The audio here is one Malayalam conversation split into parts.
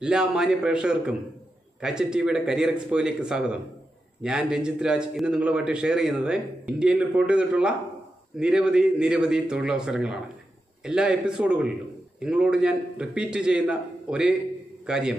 എല്ലാ മാന്യ പ്രേക്ഷകർക്കും കാച്ച ടി വിയുടെ കരിയർ എക്സ്പോയിലേക്ക് സ്വാഗതം. ഞാൻ രഞ്ജിത് രാജ്. ഇന്ന് നിങ്ങളുമായിട്ട് ഷെയർ ചെയ്യുന്നത് ഇന്ത്യയിൽ റിപ്പോർട്ട് ചെയ്തിട്ടുള്ള നിരവധി നിരവധി തൊഴിലവസരങ്ങളാണ്. എല്ലാ എപ്പിസോഡുകളിലും നിങ്ങളോട് ഞാൻ റിപ്പീറ്റ് ചെയ്യുന്ന ഒരേ കാര്യം.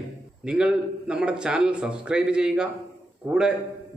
നിങ്ങൾ നമ്മുടെ ചാനൽ സബ്സ്ക്രൈബ് ചെയ്യുക കൂടെ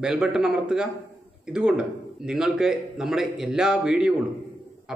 ബെൽ ബട്ടൺ അമർത്തുക. ഇതുകൊണ്ട് നിങ്ങൾക്ക് നമ്മുടെ എല്ലാ വീഡിയോകളും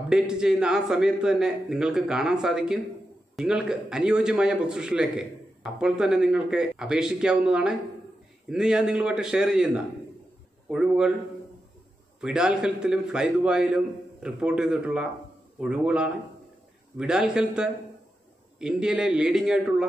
അപ്ഡേറ്റ് ചെയ്യുന്ന ആ സമയത്ത് തന്നെ നിങ്ങൾക്ക് കാണാൻ സാധിക്കും. നിങ്ങൾക്ക് അനുയോജ്യമായ പൊസിഷനിലേക്ക് അപ്പോൾ തന്നെ നിങ്ങൾക്ക് അപേക്ഷിക്കാവുന്നതാണ്. ഇന്ന് ഞാൻ നിങ്ങളുമായിട്ട് ഷെയർ ചെയ്യുന്ന ഒഴിവുകൾ വിഡാൽ ഹെൽത്തിലും ഫ്ലൈ ദുബായിലും റിപ്പോർട്ട് ചെയ്തിട്ടുള്ള ഒഴിവുകളാണ്. വിഡാൽ ഹെൽത്ത് ഇന്ത്യയിലെ ലീഡിംഗ് ആയിട്ടുള്ള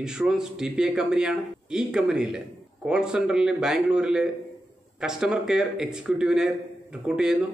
ഇൻഷുറൻസ് ടി പി എ കമ്പനിയാണ്. ഈ കമ്പനിയിൽ കോൾ സെന്ററിൽ ബാംഗ്ലൂരിൽ കസ്റ്റമർ കെയർ എക്സിക്യൂട്ടീവിനെ റിക്രൂട്ട് ചെയ്യുന്നു.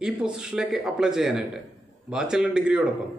ഈ പൊസിഷനിലേക്ക് അപ്ലൈ ചെയ്യാനായിട്ട് ബാച്ചലർ ഡിഗ്രിയോടൊപ്പം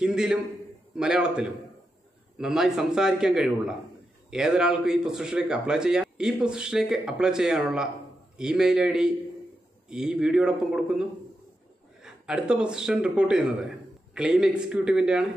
ഹിന്ദിയിലും മലയാളത്തിലും നന്നായി സംസാരിക്കാൻ കഴിവുള്ള ഏതൊരാൾക്കും ഈ പൊസിഷനിലേക്ക് അപ്ലൈ ചെയ്യാം. ഈ പൊസിഷനിലേക്ക് അപ്ലൈ ചെയ്യാനുള്ള ഇമെയിൽ ഐ ഡി ഈ വീഡിയോടൊപ്പം കൊടുക്കുന്നു. അടുത്ത പൊസിഷൻ റിപ്പോർട്ട് ചെയ്യുന്നത് ക്ലെയിം എക്സിക്യൂട്ടീവിന്റെ ആണ്.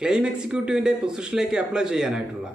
ക്ലെയിം എക്സിക്യൂട്ടീവിന്റെ പൊസിഷനിലേക്ക് അപ്ലൈ ചെയ്യാനായിട്ടുള്ള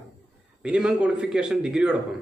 മിനിമം ക്വാളിഫിക്കേഷൻ ഡിഗ്രിയോടൊപ്പം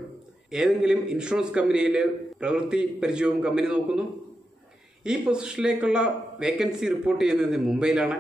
ഏതെങ്കിലും ഇൻഷുറൻസ് കമ്പനിയിൽ പ്രവൃത്തി പരിചയവും കമ്പനി നോക്കുന്നു. ഈ പൊസിഷനിലേക്കുള്ള വേക്കൻസി റിപ്പോർട്ട് ചെയ്യുന്നത് മുംബൈയിലാണ്.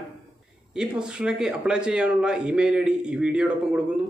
ഈ പൊസിഷനിലേക്ക് അപ്ലൈ ചെയ്യാനുള്ള ഇമെയിൽ ഐ ഡി ഈ വീഡിയോടൊപ്പം കൊടുക്കുന്നു.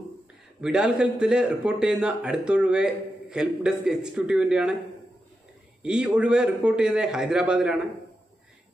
വിഡാൽ ഹെൽത്തിൽ റിപ്പോർട്ട് ചെയ്യുന്ന അടുത്ത ഹെൽപ്പ് ഡെസ്ക് എക്സിക്യൂട്ടീവിന്റെയാണ് ഈ ഒഴിവ് റിപ്പോർട്ട് ചെയ്യുന്നത് ഹൈദരാബാദിലാണ്.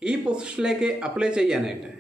ഈ പൊസിഷനിലേക്ക് അപ്ലൈ ചെയ്യാനായിട്ട്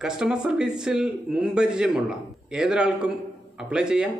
കസ്റ്റമർ സർവീസിൽ മുമ്പരിചയമുള്ള ഏതൊരാൾക്കും അപ്ലൈ ചെയ്യാം.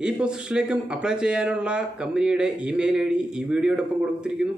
ഈ പൊസിഷനിലേക്കും അപ്ലൈ ചെയ്യാനുള്ള കമ്പനിയുടെ ഇമെയിൽ ഐ ഡി ഈ വീഡിയോടൊപ്പം കൊടുത്തിരിക്കുന്നു.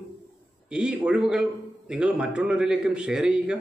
ഈ ഒഴിവുകൾ നിങ്ങൾ മറ്റുള്ളവരിലേക്കും ഷെയർ ചെയ്യുക.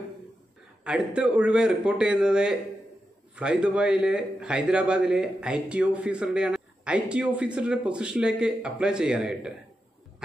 അടുത്ത ഒഴിവ് റിപ്പോർട്ട് ചെയ്യുന്നത് ഫ്ലൈ ദുബായിലെ ഹൈദരാബാദിലെ ഐ ടി ഓഫീസറുടെയാണ്. ഐ ടി ഓഫീസറുടെ പൊസിഷനിലേക്ക് അപ്ലൈ ചെയ്യാനായിട്ട്.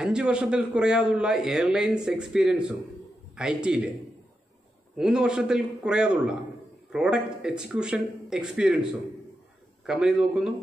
അഞ്ച് വർഷത്തിൽ കുറയാതുള്ള എയർലൈൻസ് എക്സ്പീരിയൻസും ഐ ടിയിൽ മൂന്ന് വർഷത്തിൽ കുറയാതുള്ള പ്രോഡക്റ്റ് എക്സിക്യൂഷൻ എക്സ്പീരിയൻസും കമ്പനി നോക്കുന്നു.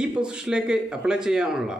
ഈ പൊസിഷനിലേക്ക് അപ്ലൈ ചെയ്യാനുള്ള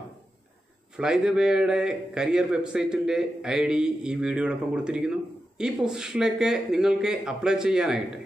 ഫ്ലൈ ദുബൈയുടെ കരിയർ വെബ്സൈറ്റിന്റെ ഐ ഡി ഈ വീഡിയോടൊപ്പം കൊടുത്തിരിക്കുന്നു. ഈ പൊസിഷനിലേക്ക് നിങ്ങൾക്ക് അപ്ലൈ ചെയ്യാനായിട്ട്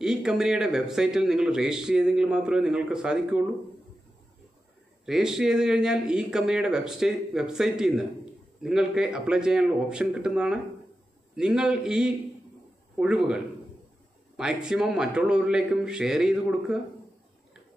ഈ കമ്പനിയുടെ വെബ്സൈറ്റിൽ നിങ്ങൾ രജിസ്റ്റർ ചെയ്തെങ്കിൽ മാത്രമേ നിങ്ങൾക്ക് സാധിക്കുകയുള്ളൂ. രജിസ്റ്റർ ചെയ്ത് കഴിഞ്ഞാൽ ഈ കമ്പനിയുടെ വെബ്സൈ വെബ്സൈറ്റിൽ നിന്ന് നിങ്ങൾക്ക് അപ്ലൈ ചെയ്യാനുള്ള ഓപ്ഷൻ കിട്ടുന്നതാണ്. നിങ്ങൾ ഈ ഒഴിവുകൾ മാക്സിമം മറ്റുള്ളവരിലേക്കും ഷെയർ ചെയ്ത് കൊടുക്കുക.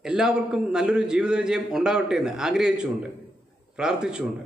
എല്ലാവർക്കും നല്ലൊരു ജീവിത വിജയം ഉണ്ടാവട്ടെ എന്ന് ആഗ്രഹിച്ചുകൊണ്ട് പ്രാർത്ഥിച്ചുകൊണ്ട്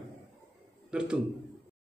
നിർത്തുന്നു.